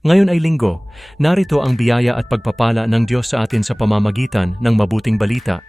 Ngayon ay linggo, narito ang biyaya at pagpapala ng Diyos sa atin sa pamamagitan ng mabuting balita.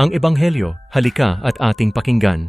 Ang Ebanghelyo, halika at ating pakinggan.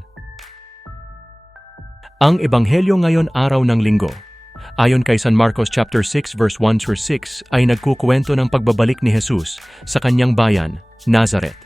Ang Ebanghelyo ngayon araw ng linggo. Ayon kay San Marcos chapter 6 verse 1 through 6 ay nagkukwento ng pagbabalik ni Jesus sa kanyang bayan, Nazareth.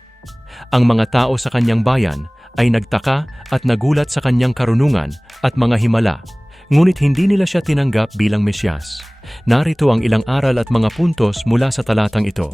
Ang mga tao sa kanyang bayan ay nagtaka at nagulat sa kanyang karunungan at mga himala, ngunit hindi nila siya tinanggap bilang Mesyas. Narito ang ilang aral at mga puntos mula sa talatang ito.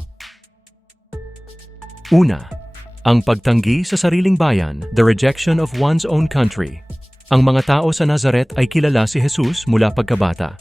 Una, ang pagtanggi sa sariling bayan, the rejection of one's own country. Ang mga tao sa Nazareth ay kilala si Jesus mula pagkabata.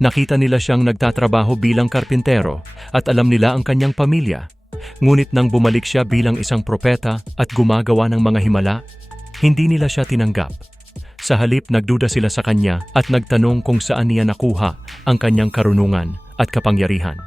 Nakita nila siyang nagtatrabaho bilang karpintero at alam nila ang kanyang pamilya. Ngunit nang bumalik siya bilang isang propeta at gumagawa ng mga himala, hindi nila siya tinanggap. Sa halip nagduda sila sa kanya at nagtanong kung saan niya nakuha ang kanyang karunungan at kapangyarihan.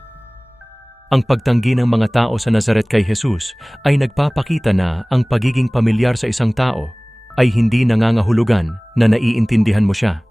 Ang pagtanggi ng mga tao sa Nazareth kay Jesus ay nagpapakita na ang pagiging pamilyar sa isang tao ay hindi nangangahulugan na naiintindihan mo siya.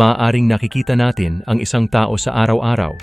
Maaaring nakikita natin ang isang tao sa araw-araw,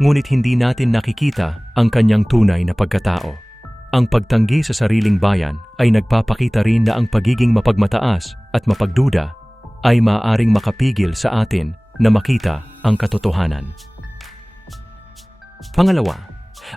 ngunit hindi natin nakikita ang kanyang tunay na pagkatao. Ang pagtanggi sa sariling bayan ay nagpapakita rin na ang pagiging mapagmataas at mapagduda ay maaaring makapigil sa atin na makita ang katotohanan. Pangalawa,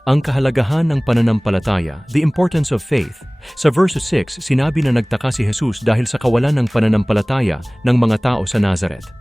ang kahalagahan ng pananampalataya, the importance of faith. Sa verse 6, sinabi na nagtaka si Jesus dahil sa kawalan ng pananampalataya ng mga tao sa Nazareth.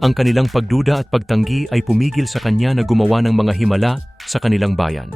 Ang kanilang pagduda at pagtanggi ay pumigil sa kanya na gumawa ng mga himala sa kanilang bayan.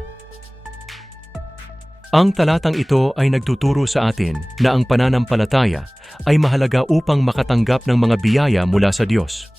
Ang talatang ito ay nagtuturo sa atin na ang pananampalataya ay mahalaga upang makatanggap ng mga biyaya mula sa Diyos.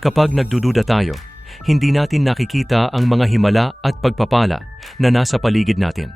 Kapag nagdududa tayo, hindi natin nakikita ang mga himala at pagpapala na nasa paligid natin.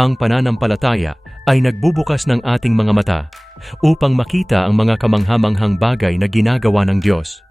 Ang pananampalataya ay nagbubukas ng ating mga mata upang makita ang mga kamanghamanghang bagay na ginagawa ng Diyos.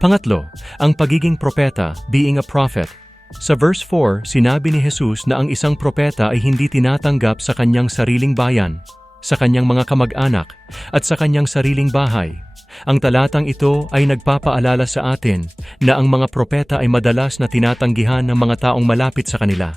Pangatlo, ang pagiging propeta, being a prophet. Sa verse 4, sinabi ni Jesus na ang isang propeta ay hindi tinatanggap sa kanyang sariling bayan, sa kanyang mga kamag-anak, at sa kanyang sariling bahay. Ang talatang ito ay nagpapaalala sa atin na ang mga propeta ay madalas na tinatanggihan ng mga taong malapit sa kanila.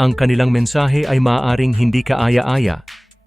Ang kanilang mensahe ay maaaring hindi kaaya-aya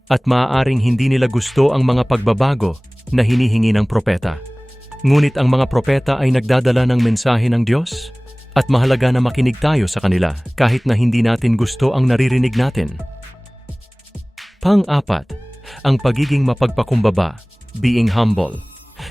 at maaaring hindi nila gusto ang mga pagbabago na hinihingi ng propeta. Ngunit ang mga propeta ay nagdadala ng mensahe ng Diyos at mahalaga na makinig tayo sa kanila kahit na hindi natin gusto ang naririnig natin. Pang-apat, ang pagiging mapagpakumbaba, being humble.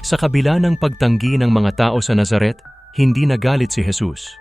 Sa kabila ng pagtanggi ng mga tao sa Nazaret, hindi nagalit si Jesus.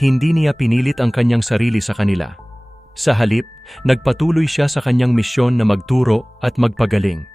Hindi niya pinilit ang kanyang sarili sa kanila. Sa halip, nagpatuloy siya sa kanyang misyon na magturo at magpagaling.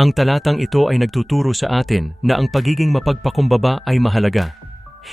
Ang talatang ito ay nagtuturo sa atin na ang pagiging mapagpakumbaba ay mahalaga.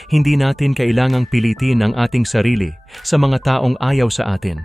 Hindi natin kailangang pilitin ang ating sarili sa mga taong ayaw sa atin.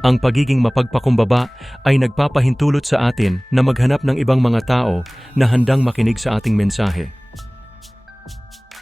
Ang pagiging mapagpakumbaba ay nagpapahintulot sa atin na maghanap ng ibang mga tao na handang makinig sa ating mensahe.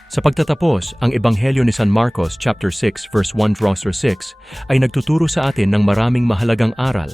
Sa pagtatapos, ang Ebanghelyo ni San Marcos chapter 6 verse 1 through 6 ay nagtuturo sa atin ng maraming mahalagang aral.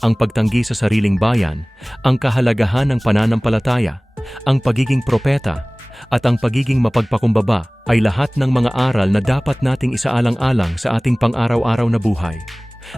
Ang pagtanggi sa sariling bayan, ang kahalagahan ng pananampalataya, ang pagiging propeta, at ang pagiging mapagpakumbaba ay lahat ng mga aral na dapat nating isaalang-alang sa ating pang-araw-araw na buhay.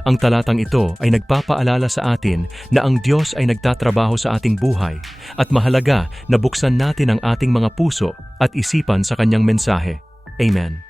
Ang talatang ito ay nagpapaalala sa atin na ang Diyos ay nagtatrabaho sa ating buhay at mahalaga na buksan natin ang ating mga puso at isipan sa kanyang mensahe. Amen.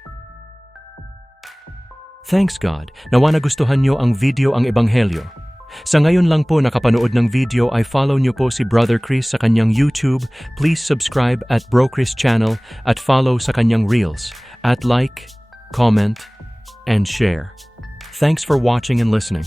Thanks God, nawa nagustuhan nyo ang video ang Ebanghelyo. Sa ngayon lang po nakapanood ng video ay follow nyo po si Brother Chris sa kanyang YouTube. Please subscribe at Bro Chris channel at follow sa kanyang Reels at like, comment, and share. Thanks for watching and listening.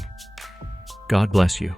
God bless you.